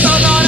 Sono